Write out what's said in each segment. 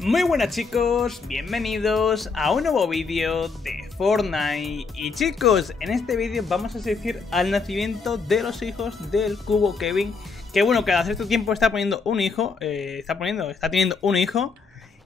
Muy buenas chicos, bienvenidos a un nuevo vídeo de Fortnite. Y chicos, en este vídeo vamos a asistir al nacimiento de los hijos del cubo Kevin Que bueno, cada cierto tiempo está poniendo un hijo, eh, está poniendo, está teniendo un hijo.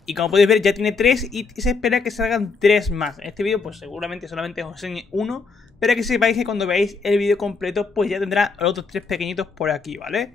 Y como podéis ver ya tiene tres y se espera que salgan tres más. En este vídeo pues seguramente solamente os enseñe uno Pero que sepáis que cuando veáis el vídeo completo pues ya tendrá los otros tres pequeñitos por aquí, ¿vale?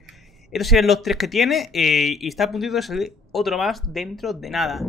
Estos serían los tres que tiene eh, y está a puntito de salir otro más dentro de nada.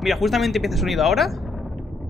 Mira, justamente empieza el sonido ahora.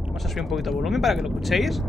Vamos a subir un poquito de volumen para que lo escuchéis.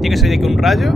Tiene que salir de aquí un rayo.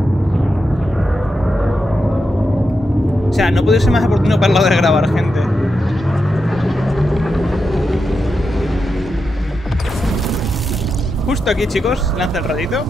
O sea, no puede ser más oportuno para lo de grabar, gente. Justo aquí, chicos, lanza el ratito.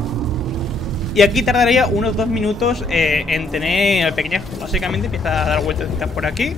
Y aquí tardaría unos dos minutos eh, en tener el pequeño. Básicamente empieza a dar vueltas por aquí.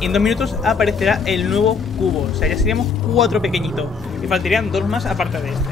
Y en dos minutos aparecerá el nuevo cubo. O sea, ya seríamos cuatro pequeñitos. Y faltarían dos más aparte de este.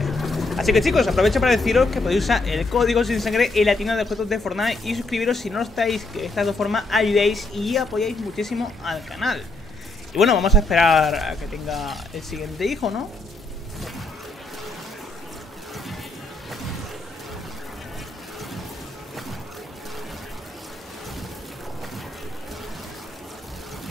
Así que chicos, aprovecho para deciros que podéis usar el código sin sangre en la tienda de objetos de Fortnite y suscribiros si no lo estáis, que de estas dos formas ayudéis y apoyáis muchísimo al canal. Y bueno, vamos a esperar a que tenga el siguiente hijo, ¿no?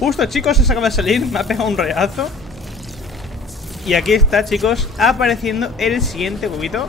Justo, chicos, se acaba de salir. Me ha pegado un reazo. Y aquí está, chicos, apareciendo el siguiente cubito.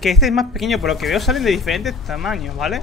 Que este es más pequeño, por lo que veo salen de diferentes tamaños, ¿vale?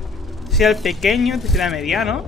Si el pequeño, este sería mediano.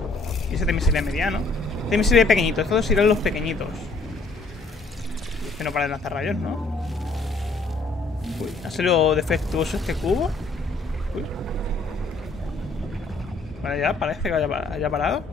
Y ese también sería mediano. Este también sería pequeñito. Estos dos los pequeñitos. Que no para de lanzar rayos, ¿no? Uy, ¿ha sido defectuoso este cubo? Uy. Vale, ya, parece que haya parado.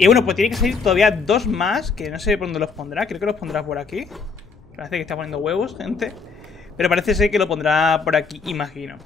Y bueno, pues tiene que salir todavía dos más, que no sé por dónde los pondrá. Creo que los pondrá por aquí. Parece que está poniendo huevos, gente. Pero parece ser que lo pondrá por aquí, imagino.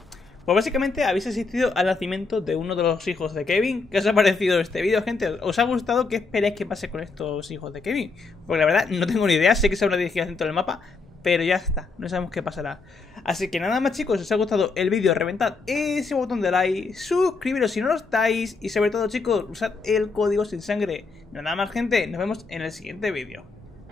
Pues básicamente habéis asistido al nacimiento de uno de los hijos de Kevin. ¿Qué os ha parecido este vídeo, gente? ¿Os ha gustado? ¿Qué esperáis que pase con estos hijos de Kevin? Porque la verdad no tengo ni idea. Sé que se habrá dirigido dentro del mapa, pero ya está, no sabemos qué pasará. Así que nada más chicos, si os ha gustado el vídeo, reventad ese botón de like, suscribiros si no lo estáis y sobre todo chicos, usad el código sin sangre. Nada más gente, nos vemos en el siguiente vídeo.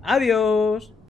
Adiós.